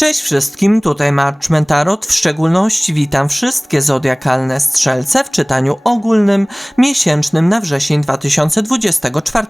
Cześć wszystkim, tutaj Marchman Tarot. W szczególności witam wszystkie zodiakalne strzelce w czytaniu ogólnym miesięcznym na wrzesień 2024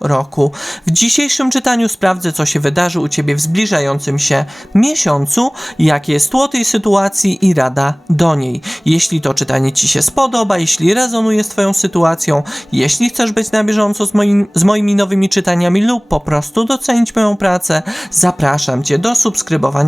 roku. W dzisiejszym czytaniu sprawdzę, co się wydarzy u Ciebie w zbliżającym się miesiącu, jakie jest tło tej sytuacji i rada do niej. Jeśli to czytanie Ci się spodoba, jeśli rezonuje z Twoją sytuacją, jeśli chcesz być na bieżąco z, moim, z moimi nowymi czytaniami lub po prostu docenić moją pracę, zapraszam Cię do subskrybowania,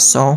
są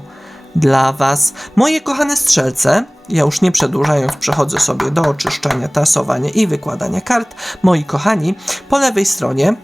dla Was. Moje kochane strzelce, ja już nie przedłużając, przechodzę sobie do oczyszczania, tasowania i wykładania kart. Moi kochani, po lewej stronie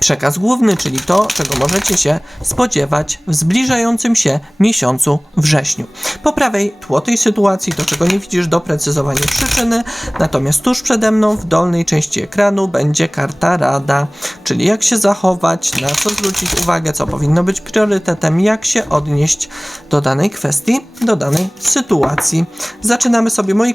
przekaz główny, czyli to, czego możecie się spodziewać w zbliżającym się miesiącu wrześniu. Po prawej tło tej sytuacji, to czego nie widzisz, doprecyzowanie przyczyny, natomiast tuż przede mną w dolnej części ekranu będzie karta rada, czyli jak się zachować, na co zwrócić uwagę, co powinno być priorytetem, jak się odnieść do danej kwestii, do danej sytuacji. Zaczynamy sobie, moi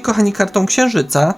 kochani, kartą księżyca.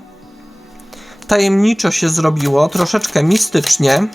Tajemniczo się zrobiło, troszeczkę mistycznie.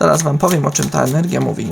Zaraz wam powiem, o czym ta energia mówi.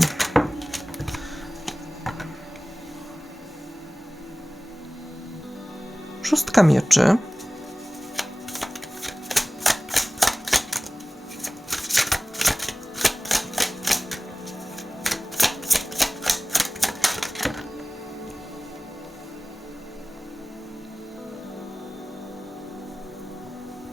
Szóstka mieczy.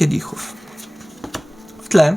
Kielichów. W tle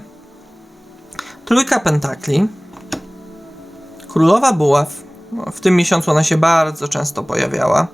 Trójka pentakli. Królowa buław. No, w tym miesiącu ona się bardzo często pojawiała.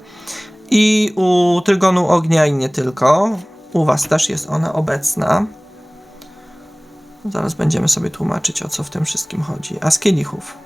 I u Trygonu Ognia i nie tylko. U Was też jest ona obecna. Zaraz będziemy sobie tłumaczyć, o co w tym wszystkim chodzi. A z kielichów.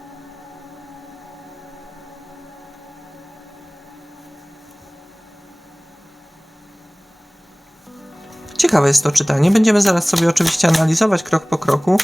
Ciekawe jest to czytanie. Będziemy zaraz sobie oczywiście analizować krok po kroku.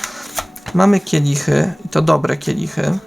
Mamy kielichy, i to dobre kielichy.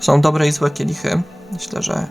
Są dobre i złe kielichy. Myślę, że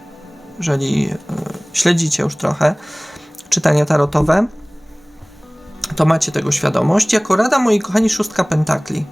jeżeli y, śledzicie już trochę czytania tarotowe, to macie tego świadomość. Jako rada, moi kochani, szóstka pentakli.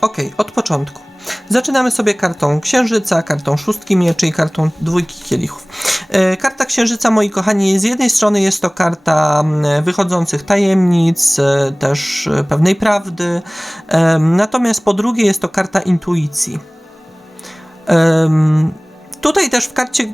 Ok, od początku. Zaczynamy sobie kartą księżyca, kartą szóstki mieczy i kartą dwójki kielichów. E, karta księżyca, moi kochani, z jednej strony jest to karta wychodzących tajemnic, e, też e, pewnej prawdy, natomiast po drugie jest to karta intuicji. Tutaj też w karcie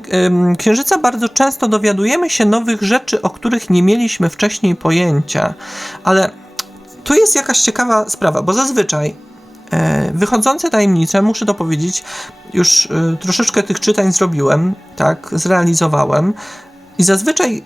Księżyca bardzo często dowiadujemy się nowych rzeczy, o których nie mieliśmy wcześniej pojęcia, ale tu jest jakaś ciekawa sprawa, bo zazwyczaj wychodzące tajemnice, muszę to powiedzieć, już e, troszeczkę tych czytań zrobiłem, tak, zrealizowałem i zazwyczaj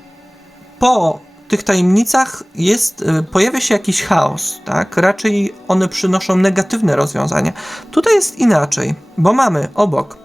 po tych tajemnicach jest, e, pojawia się jakiś chaos, tak? Raczej one przynoszą negatywne rozwiązania. Tutaj jest inaczej, bo mamy obok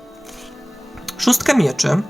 szóstkę mieczy,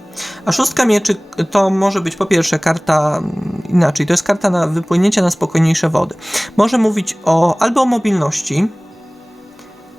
a szóstka mieczy to może być po pierwsze karta mm, inaczej, to jest karta na wypłynięcie na spokojniejsze wody. Może mówić o albo o mobilności,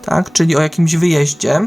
tak? czyli o jakimś wyjeździe.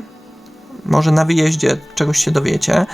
Może na wyjeździe czegoś się dowiecie,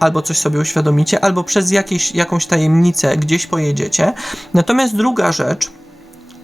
albo coś sobie uświadomicie, albo przez jakieś, jakąś tajemnicę gdzieś pojedziecie. Natomiast druga rzecz,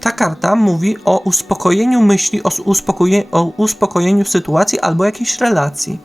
ta karta mówi o uspokojeniu myśli, o, uspokoje, o uspokojeniu sytuacji albo jakiejś relacji.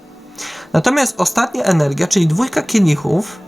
Natomiast ostatnia energia, czyli dwójka kielichów,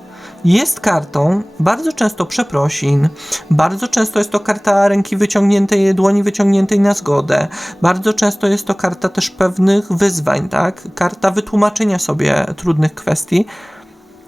jest kartą bardzo często przeprosin, bardzo często jest to karta ręki wyciągniętej, dłoni wyciągniętej na zgodę, bardzo często jest to karta też pewnych wyzwań, tak? Karta wytłumaczenia sobie trudnych kwestii.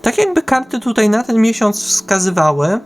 Tak jakby karty tutaj na ten miesiąc wskazywały,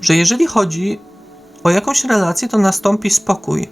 że jeżeli chodzi o jakąś relację, to nastąpi spokój.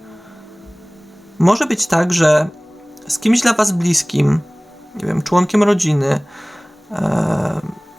Może być tak, że z kimś dla Was bliskim, nie wiem, członkiem rodziny,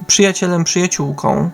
przyjacielem, przyjaciółką,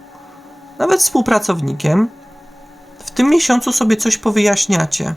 nawet współpracownikiem, w tym miesiącu sobie coś powyjaśniacie.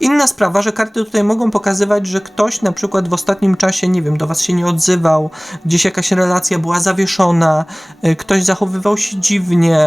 Inna sprawa, że karty tutaj mogą pokazywać, że ktoś na przykład w ostatnim czasie, nie wiem, do was się nie odzywał, gdzieś jakaś relacja była zawieszona, y, ktoś zachowywał się dziwnie,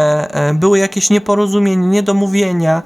y, były jakieś nieporozumienia, niedomówienia.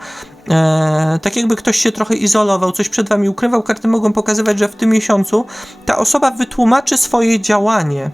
E, tak jakby ktoś się trochę izolował, coś przed wami ukrywał, karty mogą pokazywać, że w tym miesiącu ta osoba wytłumaczy swoje działanie.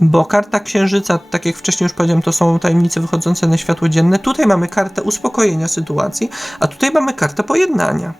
Bo karta księżyca, tak jak wcześniej już powiedziałem, to są tajemnice wychodzące na światło dzienne. Tutaj mamy kartę uspokojenia sytuacji, a tutaj mamy kartę pojednania.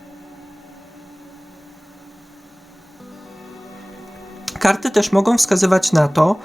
Karty też mogą wskazywać na to,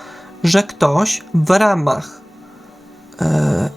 że ktoś w ramach e,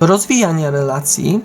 rozwijania relacji,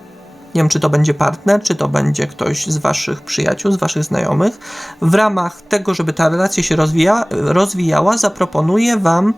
nie wiem czy to będzie partner, czy to będzie ktoś z waszych przyjaciół, z waszych znajomych, w ramach tego, żeby ta relacja się rozwija, rozwijała, zaproponuje wam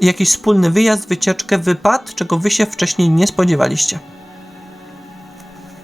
jakiś wspólny wyjazd, wycieczkę, wypad, czego wy się wcześniej nie spodziewaliście.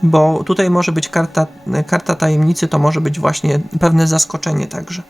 Bo tutaj może być karta, karta tajemnicy, to może być właśnie pewne zaskoczenie także.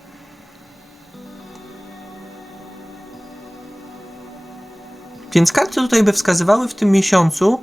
Więc karty tutaj by wskazywały w tym miesiącu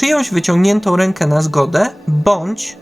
czyjąś wyciągniętą rękę na zgodę, bądź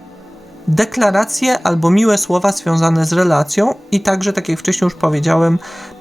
deklaracje albo miłe słowa związane z relacją i także, tak jak wcześniej już powiedziałem,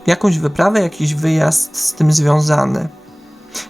jakąś wyprawę, jakiś wyjazd z tym związany.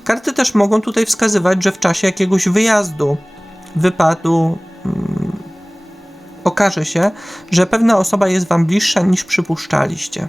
Karty też mogą tutaj wskazywać, że w czasie jakiegoś wyjazdu, wypadu, mm, okaże się, że pewna osoba jest Wam bliższa niż przypuszczaliście.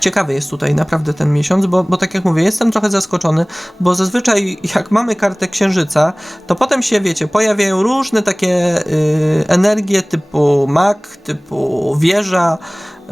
Ciekawy jest tutaj naprawdę ten miesiąc, bo, bo tak jak mówię, jestem trochę zaskoczony, bo zazwyczaj jak mamy kartę księżyca, to potem się, wiecie, pojawiają różne takie y, energie typu mak, typu wieża,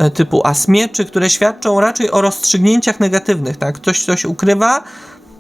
y, typu asmieczy, które świadczą raczej o rozstrzygnięciach negatywnych, tak? Ktoś coś ukrywa,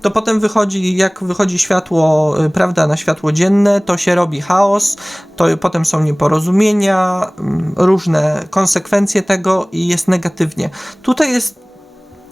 to potem wychodzi, jak wychodzi światło, y, prawda, na światło dzienne, to się robi chaos, to potem są nieporozumienia, mm, różne konsekwencje tego i jest negatywnie. Tutaj jest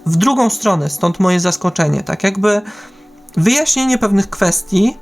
w drugą stronę, stąd moje zaskoczenie, tak jakby wyjaśnienie pewnych kwestii,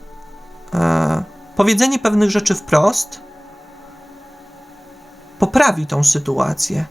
e, powiedzenie pewnych rzeczy wprost poprawi tą sytuację.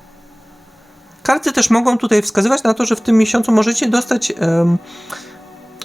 Karty też mogą tutaj wskazywać na to, że w tym miesiącu możecie dostać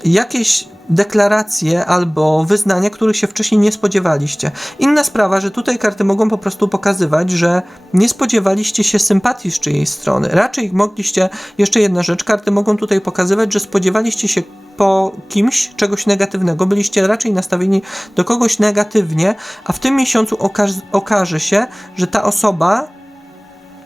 jakieś deklaracje albo wyznania, których się wcześniej nie spodziewaliście. Inna sprawa, że tutaj karty mogą po prostu pokazywać, że nie spodziewaliście się sympatii z czyjejś strony. Raczej mogliście, jeszcze jedna rzecz, karty mogą tutaj pokazywać, że spodziewaliście się po kimś czegoś negatywnego, byliście raczej nastawieni do kogoś negatywnie, a w tym miesiącu okaż okaże się, że ta osoba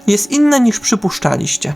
jest inna niż przypuszczaliście.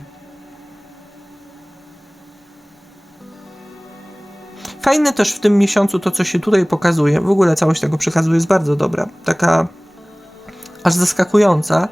Fajne też w tym miesiącu to, co się tutaj pokazuje, w ogóle całość tego przekazu jest bardzo dobra, taka aż zaskakująca.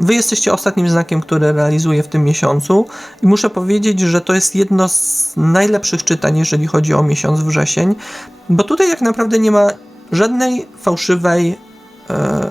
Wy jesteście ostatnim znakiem, który realizuję w tym miesiącu. I muszę powiedzieć, że to jest jedno z najlepszych czytań, jeżeli chodzi o miesiąc wrzesień, bo tutaj jak naprawdę nie ma żadnej fałszywej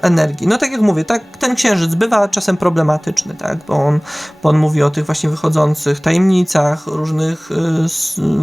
energii. No tak jak mówię, tak, ten księżyc bywa czasem problematyczny, tak, bo on, bo on mówi o tych właśnie wychodzących tajemnicach, różnych y,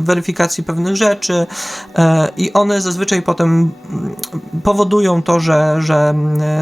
weryfikacji pewnych rzeczy y, i one zazwyczaj potem mm, powodują to, że, że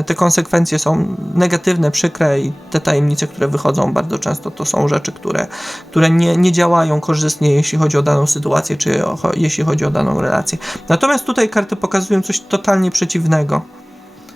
te konsekwencje są negatywne, przykre i te tajemnice, które wychodzą bardzo często to są rzeczy, które, które nie, nie działają korzystnie, jeśli chodzi o daną sytuację, czy o, jeśli chodzi o daną relację. Natomiast tutaj karty pokazują coś totalnie przeciwnego.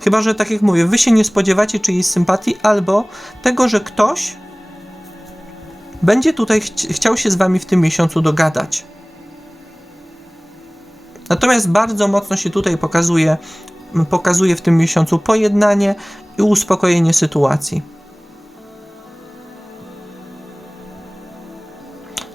Chyba, że tak jak mówię, wy się nie spodziewacie czyjejś sympatii albo tego, że ktoś będzie tutaj ch chciał się z wami w tym miesiącu dogadać. Natomiast bardzo mocno się tutaj pokazuje, pokazuje w tym miesiącu pojednanie i uspokojenie sytuacji.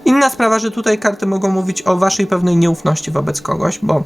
Inna sprawa, że tutaj karty mogą mówić o waszej pewnej nieufności wobec kogoś, bo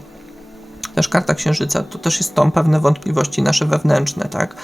też karta księżyca, to też jest tą pewne wątpliwości nasze wewnętrzne, tak?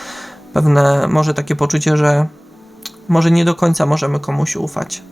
Pewne może takie poczucie, że może nie do końca możemy komuś ufać.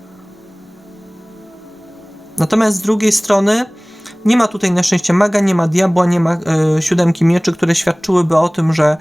Natomiast z drugiej strony nie ma tutaj na szczęście maga, nie ma diabła, nie ma y, siódemki mieczy, które świadczyłyby o tym, że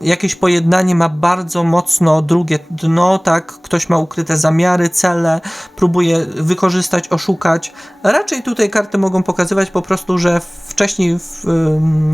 jakieś pojednanie ma bardzo mocno drugie dno, tak? Ktoś ma ukryte zamiary, cele, próbuje wykorzystać, oszukać. Raczej tutaj karty mogą pokazywać po prostu, że wcześniej,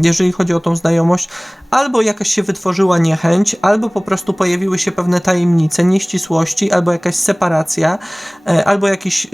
jeżeli chodzi o tą znajomość, albo jakaś się wytworzyła niechęć, albo po prostu pojawiły się pewne tajemnice, nieścisłości, albo jakaś separacja, e, albo jakiś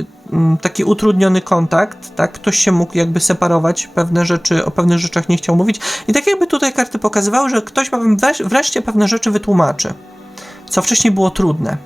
taki utrudniony kontakt, tak? Ktoś się mógł jakby separować, pewne rzeczy, o pewnych rzeczach nie chciał mówić. I tak jakby tutaj karty pokazywały, że ktoś wam wresz- wreszcie pewne rzeczy wytłumaczy, co wcześniej było trudne.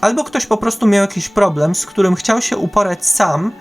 Albo ktoś po prostu miał jakiś problem, z którym chciał się uporać sam,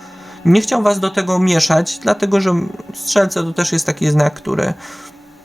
nie chciał was do tego mieszać, dlatego że strzelce to też jest taki znak, który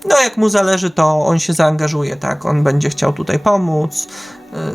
no jak mu zależy, to on się zaangażuje, tak, on będzie chciał tutaj pomóc.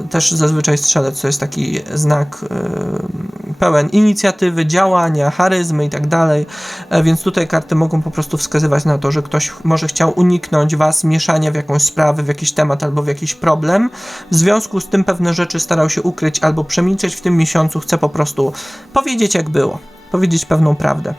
Y, Też zazwyczaj strzelec to jest taki znak y, pełen inicjatywy, działania, charyzmy i tak dalej, E, więc tutaj karty mogą po prostu wskazywać na to, że ktoś może chciał uniknąć was mieszania w jakąś sprawę, w jakiś temat albo w jakiś problem. W związku z tym pewne rzeczy starał się ukryć albo przemilczeć w tym miesiącu, chce po prostu powiedzieć jak było, powiedzieć pewną prawdę.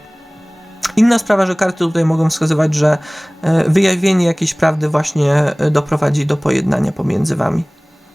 Inna sprawa, że karty tutaj mogą wskazywać, że e, wyjawienie jakiejś prawdy właśnie e, doprowadzi do pojednania pomiędzy wami,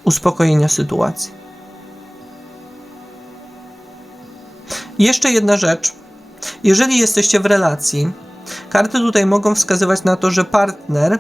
uspokojenia sytuacji. Jeszcze jedna rzecz. Jeżeli jesteście w relacji, karty tutaj mogą wskazywać na to, że partner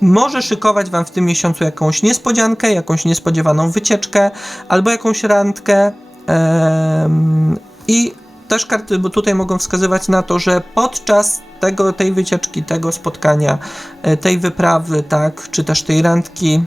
może szykować wam w tym miesiącu jakąś niespodziankę, jakąś niespodziewaną wycieczkę albo jakąś randkę. em, I też karty bo tutaj mogą wskazywać na to, że podczas tego, tej wycieczki, tego spotkania, e, tej wyprawy, tak, czy też tej randki,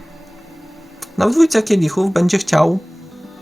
no dwójce kielichów będzie chciał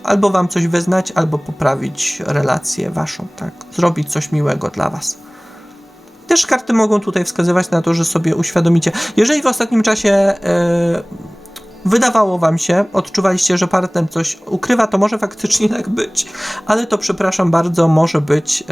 albo wam coś wyznać, albo poprawić relację waszą, tak, zrobić coś miłego dla was. Też karty mogą tutaj wskazywać na to, że sobie uświadomicie. Jeżeli w ostatnim czasie e, wydawało wam się, odczuwaliście, że partner coś ukrywa, to może faktycznie tak być, ale to przepraszam bardzo, może być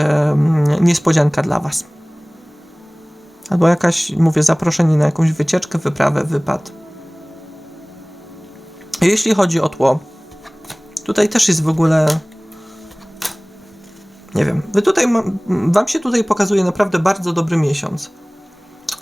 niespodzianka dla was. Albo jakaś, mówię, zaproszenie na jakąś wycieczkę, wyprawę, wypad. Jeśli chodzi o tło, tutaj też jest w ogóle. Nie wiem, wy tutaj, wam się tutaj pokazuje naprawdę bardzo dobry miesiąc.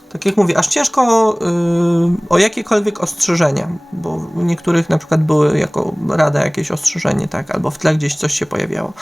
Tak jak mówię, aż ciężko y, o jakiekolwiek ostrzeżenia, bo u niektórych na przykład były jako rada jakieś ostrzeżenie, tak, albo w tle gdzieś coś się pojawiało.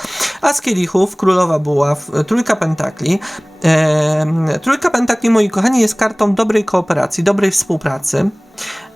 A z kielichów, królowa buław, y, trójka pentakli. Em, trójka pentakli, moi kochani, jest kartą dobrej kooperacji, dobrej współpracy.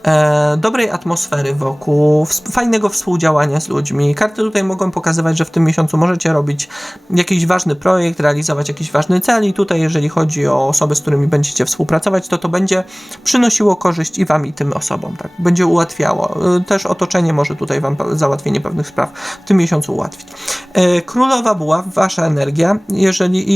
E, dobrej atmosfery wokół, fajnego współdziałania z ludźmi. Karty tutaj mogą pokazywać, że w tym miesiącu możecie robić jakiś ważny projekt, realizować jakiś ważny cel i tutaj jeżeli chodzi o osoby, z którymi będziecie współpracować, to to będzie przynosiło korzyść i wam i tym osobom, tak? Będzie ułatwiało. Y, Też otoczenie może tutaj wam załatwienie pewnych spraw w tym miesiącu ułatwić. E, Królowa była wasza energia, jeżeli,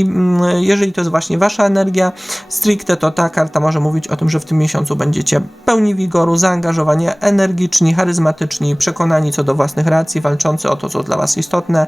mm, jeżeli to jest właśnie wasza energia, stricte to ta karta może mówić o tym, że w tym miesiącu będziecie pełni wigoru, zaangażowania, energiczni, charyzmatyczni, przekonani co do własnych racji, walczący o to, co dla was istotne,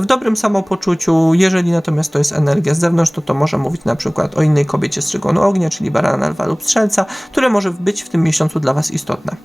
w dobrym samopoczuciu. Jeżeli natomiast to jest energia z zewnątrz, to to może mówić na przykład o innej kobiecie z trzygonu ognia, czyli barana, lwa lub strzelca, które może być w tym miesiącu dla was istotne.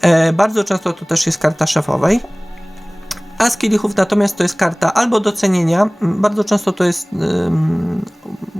E, bardzo często to też jest karta szefowej, a z kielichów natomiast to jest karta albo docenienia, m, bardzo często to jest ym,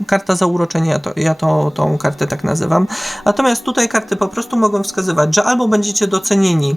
karta zauroczenia, ja, to, ja to, tą kartę tak nazywam. Natomiast tutaj karty po prostu mogą wskazywać, że albo będziecie docenieni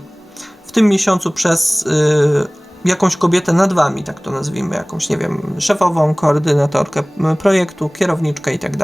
w tym miesiącu przez y, jakąś kobietę nad wami, tak to nazwijmy, jakąś, nie wiem, szefową, koordynatorkę projektu, kierowniczkę i tak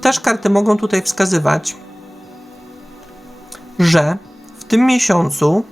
Też karty mogą tutaj wskazywać, że w tym miesiącu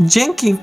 dzięki,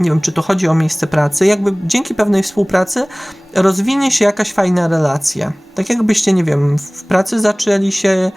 nie wiem, czy to chodzi o miejsce pracy, jakby dzięki pewnej współpracy rozwinie się jakaś fajna relacja. Tak jakbyście, nie wiem, w pracy zaczęli się,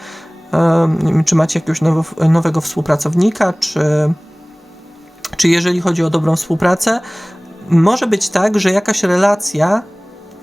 nie wiem, czy macie jakiegoś nowo, nowego współpracownika, czy, czy jeżeli chodzi o dobrą współpracę, może być tak, że jakaś relacja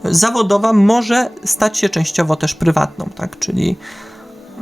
zawodowa może stać się częściowo też prywatną, tak? Czyli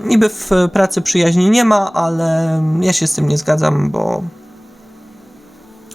niby w pracy przyjaźni nie ma, ale ja się z tym nie zgadzam, bo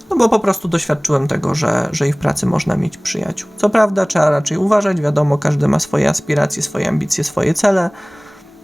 no bo po prostu doświadczyłem tego, że, że i w pracy można mieć przyjaciół. Co prawda, trzeba raczej uważać, wiadomo, każdy ma swoje aspiracje, swoje ambicje, swoje cele.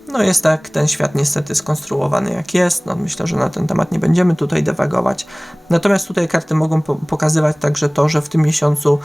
No jest tak ten świat niestety skonstruowany jak jest. No myślę, że na ten temat nie będziemy tutaj dewagować. Natomiast tutaj karty mogą po- pokazywać także to, że w tym miesiącu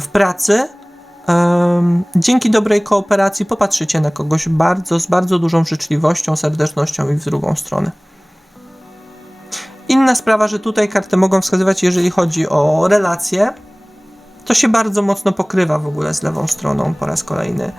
w pracy dzięki dobrej kooperacji popatrzycie na kogoś bardzo, z bardzo dużą życzliwością, serdecznością i w drugą stronę. Inna sprawa, że tutaj karty mogą wskazywać, jeżeli chodzi o relacje, to się bardzo mocno pokrywa w ogóle z lewą stroną po raz kolejny.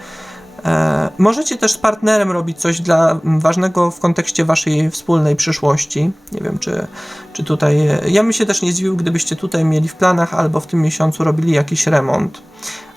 E, możecie też z partnerem robić coś dla ważnego w kontekście waszej wspólnej przyszłości. Nie wiem, czy, czy tutaj. e, Ja bym się też nie zdziwił, gdybyście tutaj mieli w planach albo w tym miesiącu robili jakiś remont,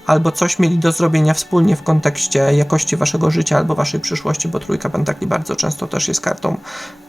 albo coś mieli do zrobienia wspólnie w kontekście jakości waszego życia albo waszej przyszłości, bo trójka pentakli bardzo często też jest kartą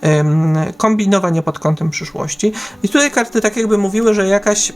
ym, kombinowania pod kątem przyszłości. I tutaj karty tak jakby mówiły, że jakaś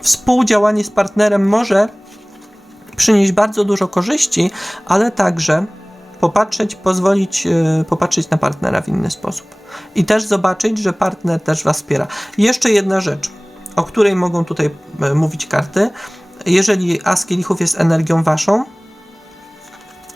współdziałanie z partnerem może przynieść bardzo dużo korzyści, ale także popatrzeć, pozwolić yy, popatrzeć na partnera w inny sposób. I też zobaczyć, że partner też was wspiera. Jeszcze jedna rzecz, o której mogą tutaj e, mówić karty. Jeżeli as kielichów jest energią waszą,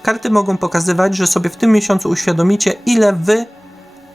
karty mogą pokazywać, że sobie w tym miesiącu uświadomicie, ile wy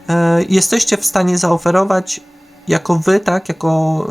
e, jesteście w stanie zaoferować jako wy, tak, jako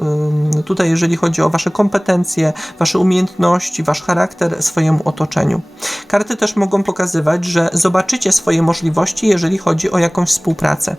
ym, tutaj, jeżeli chodzi o wasze kompetencje, wasze umiejętności, wasz charakter swojemu otoczeniu. Karty też mogą pokazywać, że zobaczycie swoje możliwości, jeżeli chodzi o jakąś współpracę.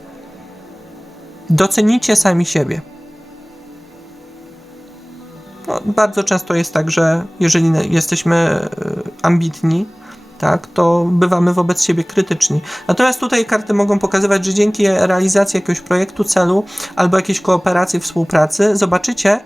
Docenicie sami siebie. No, bardzo często jest tak, że jeżeli jesteśmy y, ambitni, tak, to bywamy wobec siebie krytyczni. Natomiast tutaj karty mogą pokazywać, że dzięki realizacji jakiegoś projektu, celu albo jakiejś kooperacji, współpracy, zobaczycie,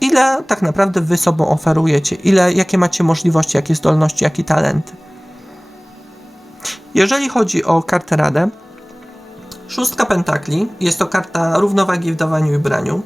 ile tak naprawdę wy sobą oferujecie, ile, jakie macie możliwości, jakie zdolności, jakie talenty. Jeżeli chodzi o kartę Radę, szóstka pentakli jest to karta równowagi w dawaniu i braniu.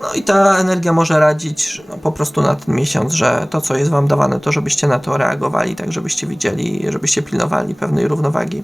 No i ta energia może radzić no, po prostu na ten miesiąc, że to, co jest wam dawane, to żebyście na to reagowali, tak żebyście widzieli, żebyście pilnowali pewnej równowagi.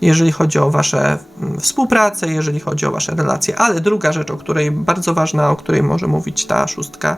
Jeżeli chodzi o wasze mm, współpracę, jeżeli chodzi o wasze relacje. Ale druga rzecz, o której bardzo ważna, o której może mówić ta szóstka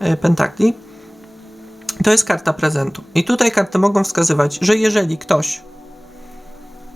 e, pentakli, to jest karta prezentu. I tutaj karty mogą wskazywać, że jeżeli ktoś,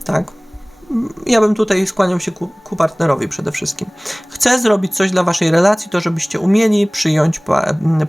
tak, ja bym tutaj skłaniał się ku, ku partnerowi przede wszystkim. Chcę zrobić coś dla waszej relacji, to żebyście umieli przyjąć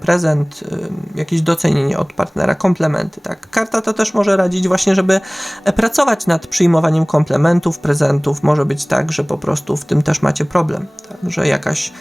prezent, ym, jakieś docenienie od partnera, komplementy, tak. Karta to też może radzić właśnie, żeby e, pracować nad przyjmowaniem komplementów, prezentów. Może być tak, że po prostu w tym też macie problem, tak, że jakaś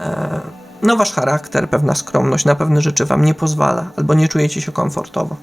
e, no wasz charakter, pewna skromność na pewne rzeczy wam nie pozwala, albo nie czujecie się komfortowo.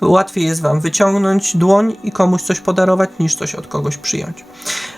Łatwiej jest Wam wyciągnąć dłoń i komuś coś podarować, niż coś od kogoś przyjąć.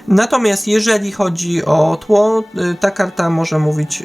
Natomiast jeżeli chodzi o tło, y, ta karta może mówić,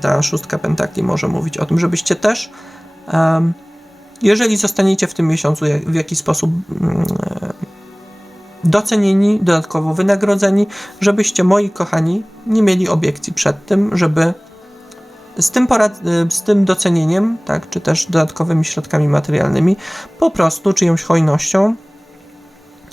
ta szóstka pentakli może mówić o tym, żebyście też, jeżeli zostaniecie w tym miesiącu w jakiś sposób ym, docenieni, dodatkowo wynagrodzeni, żebyście, moi kochani, nie mieli obiekcji przed tym, żeby z tym, porad, y, z tym docenieniem, tak, czy też dodatkowymi środkami materialnymi, po prostu czyjąś hojnością,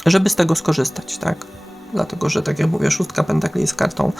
żeby z tego skorzystać, tak? Dlatego, że tak jak mówię, szóstka pentakli jest kartą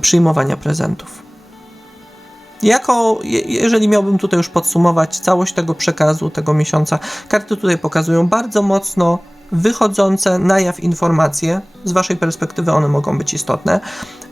przyjmowania prezentów. Jako, je- jeżeli miałbym tutaj już podsumować całość tego przekazu, tego miesiąca, karty tutaj pokazują bardzo mocno wychodzące na jaw informacje. Z Waszej perspektywy one mogą być istotne.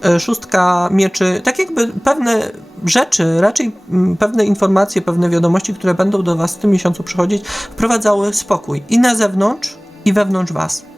E, Szóstka mieczy, tak jakby pewne rzeczy, raczej mm, pewne informacje, pewne wiadomości, które będą do Was w tym miesiącu przychodzić, wprowadzały spokój i na zewnątrz, i wewnątrz Was.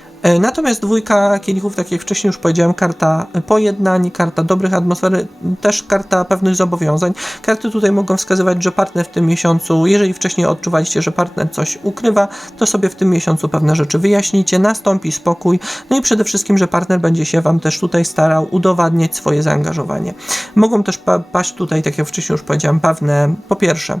E, Natomiast dwójka kielichów, tak jak wcześniej już powiedziałem, karta pojednań, karta dobrych atmosfery, też karta pewnych zobowiązań. Karty tutaj mogą wskazywać, że partner w tym miesiącu, jeżeli wcześniej odczuwaliście, że partner coś ukrywa, to sobie w tym miesiącu pewne rzeczy wyjaśnicie, nastąpi spokój, no i przede wszystkim, że partner będzie się Wam też tutaj starał udowadniać swoje zaangażowanie. Mogą też pa paść tutaj, tak jak wcześniej już powiedziałem, pewne, po pierwsze,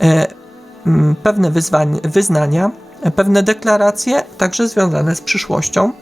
e, mm, pewne wyznania, pewne deklaracje, także związane z przyszłością.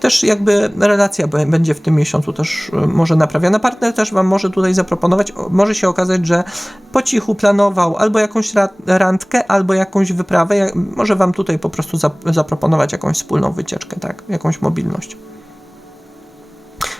Też jakby relacja będzie w tym miesiącu też e, może naprawiana. Partner też Wam może tutaj zaproponować, może się okazać, że po cichu planował albo jakąś ra- randkę, albo jakąś wyprawę, może Wam tutaj po prostu zap- zaproponować jakąś wspólną wycieczkę, tak, jakąś mobilność.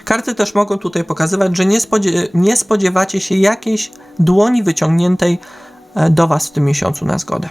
Karty też mogą tutaj pokazywać, że nie, spodzie- nie spodziewacie się jakiejś dłoni wyciągniętej e, do Was w tym miesiącu na zgodę.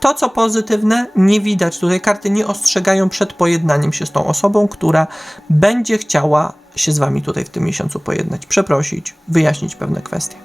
To, co pozytywne, nie widać. Tutaj karty nie ostrzegają przed pojednaniem się z tą osobą, która będzie chciała się z Wami tutaj w tym miesiącu pojednać, przeprosić, wyjaśnić pewne kwestie.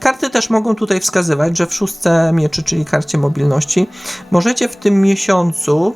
Karty też mogą tutaj wskazywać, że w szóstce mieczy, czyli karcie mobilności, możecie w tym miesiącu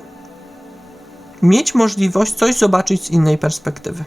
mieć możliwość coś zobaczyć z innej perspektywy.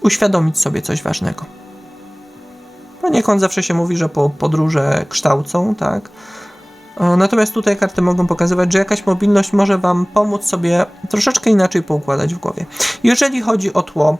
Uświadomić sobie coś ważnego. Poniekąd zawsze się mówi, że po podróże kształcą, tak? E, Natomiast tutaj karty mogą pokazywać, że jakaś mobilność może Wam pomóc sobie troszeczkę inaczej poukładać w głowie. Jeżeli chodzi o tło,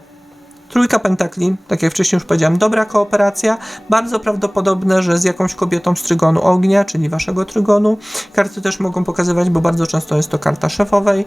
Trójka pentakli, tak jak wcześniej już powiedziałem, dobra kooperacja. Bardzo prawdopodobne, że z jakąś kobietą z trygonu ognia, czyli waszego trygonu. Karty też mogą pokazywać, bo bardzo często jest to karta szefowej.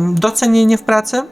Docenienie w pracy.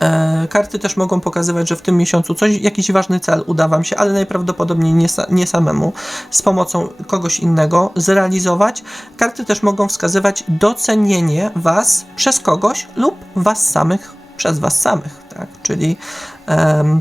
E, Karty też mogą pokazywać, że w tym miesiącu coś, jakiś ważny cel uda Wam się, ale najprawdopodobniej nie, nie samemu, z pomocą kogoś innego zrealizować. Karty też mogą wskazywać docenienie Was przez kogoś lub Was samych przez Was samych, tak? Czyli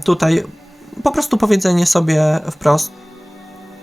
tutaj po prostu powiedzenie sobie wprost: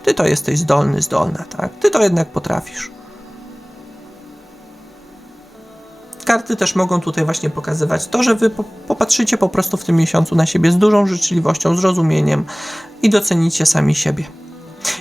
Ty to jesteś zdolny, zdolna, tak? Ty to jednak potrafisz. Karty też mogą tutaj właśnie pokazywać to, że wy po- popatrzycie po prostu w tym miesiącu na siebie z dużą życzliwością, zrozumieniem i docenicie sami siebie.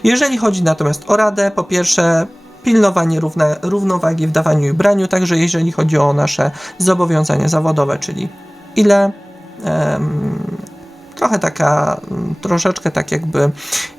Jeżeli chodzi natomiast o radę, po pierwsze pilnowanie równa, równowagi w dawaniu i braniu, także jeżeli chodzi o nasze zobowiązania zawodowe, czyli ile trochę taka, mm, troszeczkę tak jakby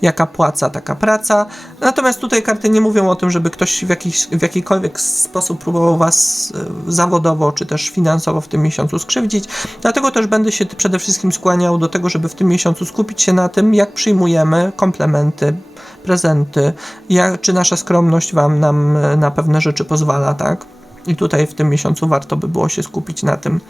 jaka płaca, taka praca. Natomiast tutaj karty nie mówią o tym, żeby ktoś w, jakiś, w jakikolwiek sposób próbował was e, zawodowo czy też finansowo w tym miesiącu skrzywdzić. Dlatego też będę się przede wszystkim skłaniał do tego, żeby w tym miesiącu skupić się na tym, jak przyjmujemy komplementy, prezenty, jak, czy nasza skromność wam nam e, na pewne rzeczy pozwala, tak? I tutaj w tym miesiącu warto by było się skupić na tym,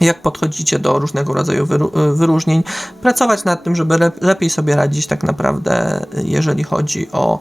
jak podchodzicie do różnego rodzaju wyru- wyróżnień, pracować nad tym, żeby le- lepiej sobie radzić tak naprawdę, jeżeli chodzi o,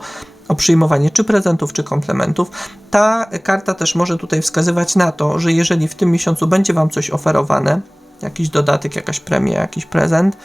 o przyjmowanie czy prezentów, czy komplementów. Ta karta też może tutaj wskazywać na to, że jeżeli w tym miesiącu będzie Wam coś oferowane, jakiś dodatek, jakaś premia, jakiś prezent,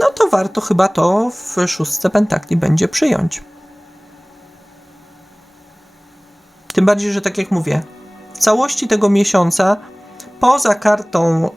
no to warto chyba to w szóstce pentakli będzie przyjąć. Tym bardziej, że tak jak mówię, w całości tego miesiąca poza kartą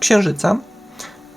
Księżyca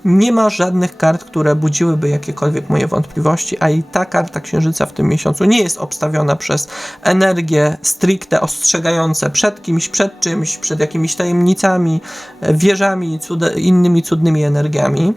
nie ma żadnych kart, które budziłyby jakiekolwiek moje wątpliwości, a i ta karta Księżyca w tym miesiącu nie jest obstawiona przez energie stricte ostrzegające przed kimś, przed czymś, przed jakimiś tajemnicami, wieżami, cude, innymi cudnymi energiami.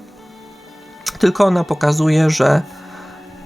Tylko ona pokazuje, że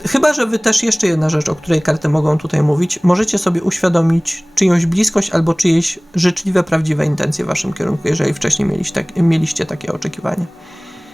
Chyba, że wy też jeszcze jedna rzecz, o której karty mogą tutaj mówić, możecie sobie uświadomić czyjąś bliskość albo czyjeś życzliwe, prawdziwe intencje w waszym kierunku, jeżeli wcześniej mieliście, tak, mieliście takie oczekiwania.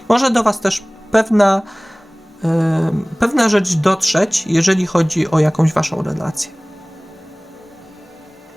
Może do was też pewna, yy, pewna rzecz dotrzeć, jeżeli chodzi o jakąś waszą relację.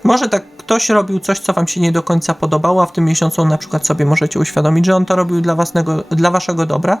Może tak ktoś robił coś, co wam się nie do końca podobało, a w tym miesiącu na przykład sobie możecie uświadomić, że on to robił dla, własnego, dla waszego dobra.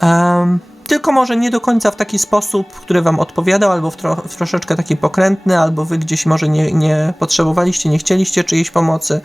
Em, tylko może nie do końca w taki sposób, który wam odpowiadał, albo w, tro, w troszeczkę taki pokrętny, albo wy gdzieś może nie, nie potrzebowaliście, nie chcieliście czyjejś pomocy,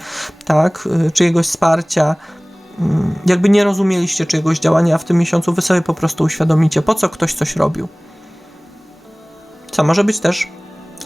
tak, y, czyjegoś wsparcia, mm, jakby nie rozumieliście czyjegoś działania, w tym miesiącu wy sobie po prostu uświadomicie, po co ktoś coś robił. Co może być też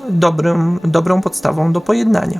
dobrym, dobrą podstawą do pojednania.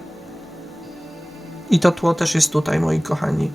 I to tło też jest tutaj, moi kochani.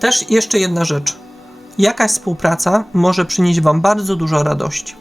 Też jeszcze jedna rzecz. Jakaś współpraca może przynieść Wam bardzo dużo radości.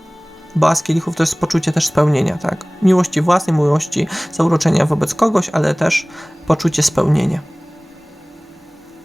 Bo As Kielichów to jest poczucie też spełnienia, tak? Miłości własnej, miłości, zauroczenia wobec kogoś, ale też poczucie spełnienia.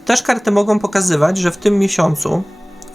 Też karty mogą pokazywać, że w tym miesiącu,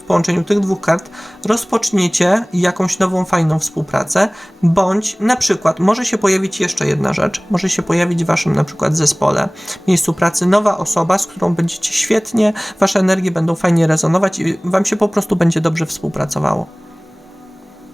połączeniu tych dwóch kart, rozpoczniecie jakąś nową, fajną współpracę, bądź na przykład może się pojawić jeszcze jedna rzecz, może się pojawić w Waszym na przykład zespole, miejscu pracy nowa osoba, z którą będziecie świetnie, Wasze energie będą fajnie rezonować i Wam się po prostu będzie dobrze współpracowało.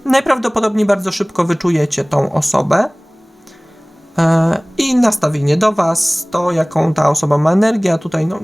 Najprawdopodobniej bardzo szybko wyczujecie tą osobę, i nastawienie do Was, to jaką ta osoba ma energię. A tutaj, no,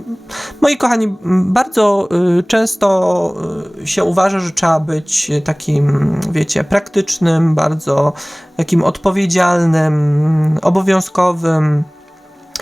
moi kochani, bardzo y, często y, się uważa, że trzeba być takim, wiecie, praktycznym, bardzo takim odpowiedzialnym, obowiązkowym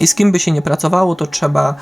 i z kim by się nie pracowało, to trzeba,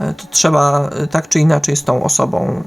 y, to trzeba tak czy inaczej z tą osobą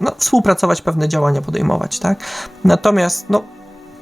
no, współpracować, pewne działania podejmować, tak? Natomiast, no,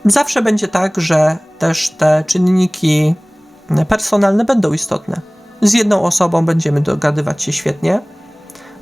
zawsze będzie tak, że też te czynniki personalne będą istotne. Z jedną osobą będziemy dogadywać się świetnie,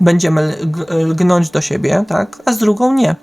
będziemy lg- lgnąć do siebie, tak, a z drugą nie.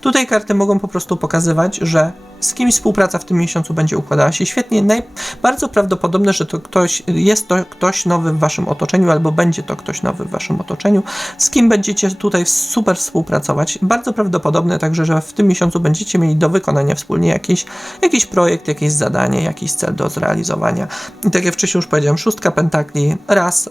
Tutaj karty mogą po prostu pokazywać, że z kimś współpraca w tym miesiącu będzie układała się świetnie. Naj, bardzo prawdopodobne, że to ktoś, jest to ktoś nowy w waszym otoczeniu, albo będzie to ktoś nowy w waszym otoczeniu, z kim będziecie tutaj super współpracować. Bardzo prawdopodobne także, że w tym miesiącu będziecie mieli do wykonania wspólnie jakiś, jakiś projekt, jakieś zadanie, jakiś cel do zrealizowania. I tak jak wcześniej już powiedziałem, szóstka pentakli, raz,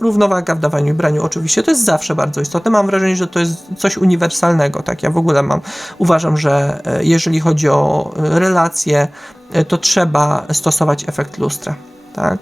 równowaga w dawaniu i braniu, oczywiście to jest zawsze bardzo istotne. Mam wrażenie, że to jest coś uniwersalnego, tak? Ja w ogóle mam, uważam, że e, jeżeli chodzi o relacje, e, to trzeba stosować efekt lustra, tak?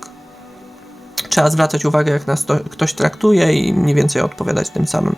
Trzeba zwracać uwagę, jak nas to, ktoś traktuje i mniej więcej odpowiadać tym samym.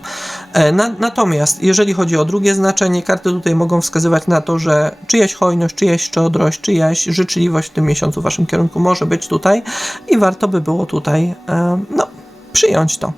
E, Na, natomiast, jeżeli chodzi o drugie znaczenie, karty tutaj mogą wskazywać na to, że czyjaś hojność, czyjaś szczodrość, czyjaś życzliwość w tym miesiącu w waszym kierunku może być tutaj i warto by było tutaj, e, no, przyjąć to.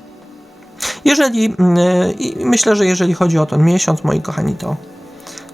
Jeżeli, mm, i myślę, że jeżeli chodzi o ten miesiąc, moi kochani, to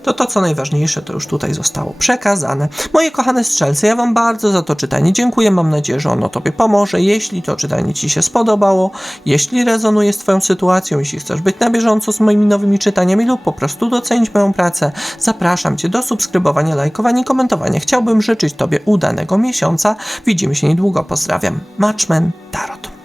to to, co najważniejsze, to już tutaj zostało przekazane. Moje kochane strzelce, ja Wam bardzo za to czytanie dziękuję. Mam nadzieję, że ono Tobie pomoże. Jeśli to czytanie Ci się spodobało, jeśli rezonuje z Twoją sytuacją, jeśli chcesz być na bieżąco z moimi nowymi czytaniami lub po prostu docenić moją pracę, zapraszam Cię do subskrybowania, lajkowania i komentowania. Chciałbym życzyć Tobie udanego miesiąca. Widzimy się niedługo. Pozdrawiam. Matchman Tarot.